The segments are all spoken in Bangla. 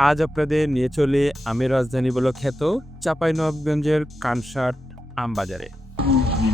আজ আপনাদের নিয়ে চলে আমের রাজধানী বলে খ্যাত চাঁপাইনবাবগঞ্জের আম বাজারে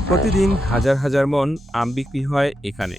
প্রতিদিন হাজার হাজার মন আম বিক্রি হয় এখানে,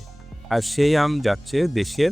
আর সেই আম যাচ্ছে দেশের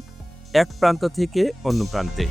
এক প্রান্ত থেকে অন্য প্রান্তে।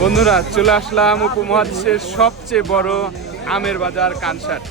বন্ধুরা, চলে আসলাম উপমহাদেশের সবচেয়ে বড় আমের বাজার কানসাট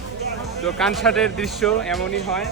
তো কানসাটের দৃশ্য এমনই হয়,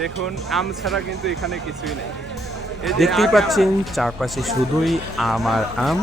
দেখুন, আম ছাড়া কিন্তু এখানে কিছুই নেই। দেখতেই পাচ্ছেন, চারপাশে শুধুই আম আর আম,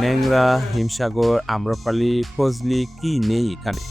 ন্যাংরা, হিমসাগর, আম্রপালি, ফজলি, কি নেই এখানে?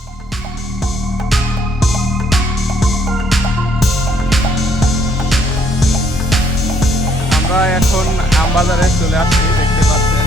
আমরা এখন আম বাজারে চলে আসছি, দেখতে পাচ্ছেন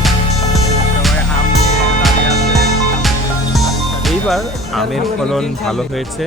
আম নিয়ে দাঁড়িয়ে আছে। এইবার আমের ফলন ভালো হয়েছে।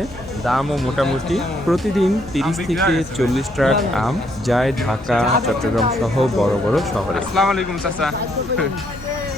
দামও মোটামুটি। প্রতিদিন তিরিশ থেকে চল্লিশ ট্রাক আম যায় ঢাকা চট্টগ্রাম সহ বড় বড় শহরে। আসসালামু আলাইকুম চাচা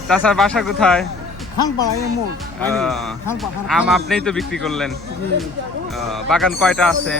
চাচার বাসা কোথায়? আম আপনিই তো বিক্রি করলেন। বাগান কয়টা আছে?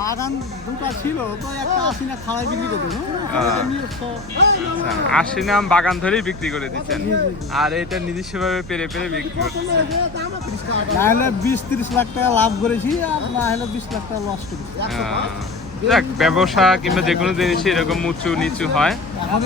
বাগান দুটা ছিল তো একটা আসি খাড়াই বিক্রি করতে আচ্ছা, আশি নাম বাগান ধরেই বিক্রি করে দিচ্ছেন। আর এটা নিজস্বভাবে পেরে পেরে বিক্রি করতেছেন। না হলে বিশ তিরিশ লাখ টাকা লাভ করেছি আর না হলে বিশ লাখ টাকা লস করেছি। আহ, যাক ব্যবসা কিংবা যে কোনো জিনিসই এরকম উঁচু নিচু হয়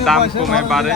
দাম কমে বাড়ে।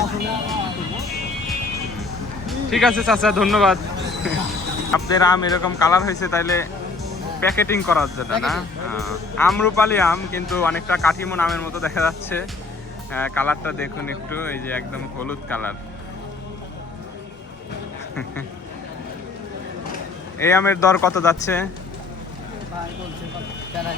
ঠিক আছে চাচা ধন্যবাদ। আপনার আম এরকম কালার হয়েছে তাইলে প্যাকেটিং করার জন্য না? আমরুপালি আম কিন্তু অনেকটা কাঠিমন আমের মতো দেখা যাচ্ছে। কালারটা দেখুন একটু এই যে একদম হলুদ কালার। এই আমের দর কত যাচ্ছে?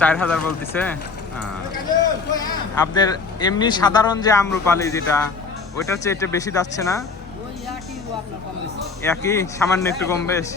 চার হাজার বলতেছে? আপনাদের এমনি সাধারণ যে আমরুপালি যেটা ওইটার চেয়ে এটা বেশি যাচ্ছে না? একই? সামান্য একটু কম বেশ।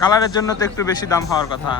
কালারের জন্য তো একটু বেশি দাম হওয়ার কথা।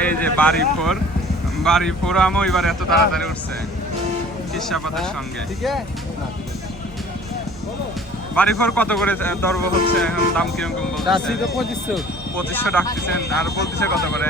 এই যে বাড়ি ফোর বাড়ি ফোর আমও এবার এত তাড়াতাড়ি উঠছে। কিসাপাতের সঙ্গে? বাড়ি ফোর কত করে দর্ব হচ্ছে? এখন দাম কীরকম বলতেছে? পঁচিশশো। পঁচিশশো ডাকতেছেন আর বলতেছে কত করে?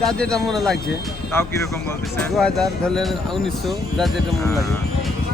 যার যেটা মনে লাগছে। তাও কীরকম বলতেছে? দু হাজার ধরলেন উনিশশো যার যেটা মনে লাগে আচ্ছা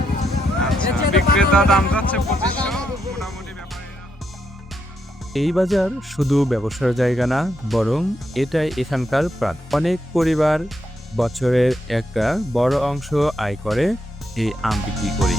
বিক্রেতা দাম যাচ্ছে পঁচিশশো মোটামুটি এই বাজার শুধু ব্যবসার জায়গা না বরং এটাই এখানকার প্রাণ। অনেক পরিবার বছরের একটা বড় অংশ আয় করে এই আম বিক্রি করে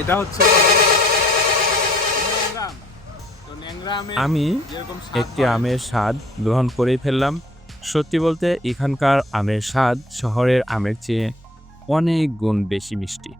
এটা হচ্ছে আমি একটি আমের স্বাদ গ্রহণ করেই ফেললাম। সত্যি বলতে এখানকার আমের স্বাদ শহরের আমের চেয়ে অনেক গুণ বেশি মিষ্টি।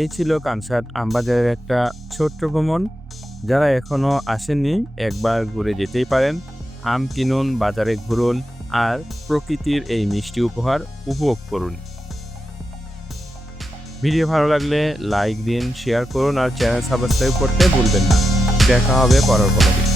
এই ছিল কানসাট আমবাজারের একটা ছোট্ট ভ্রমণ। যারা এখনও আসেননি, একবার ঘুরে যেতেই পারেন। আম কিনুন, বাজারে ঘুরুন আর প্রকৃতির এই মিষ্টি উপহার উপভোগ করুন। ভিডিও ভালো লাগলে লাইক দিন শেয়ার করুন আর চ্যানেল সাবস্ক্রাইব করতে ভুলবেন না। দেখা হবে পরের কোনো